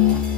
Thank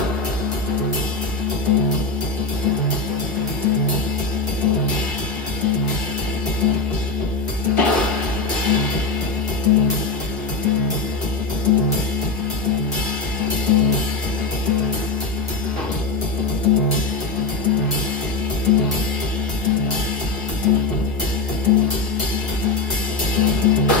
Música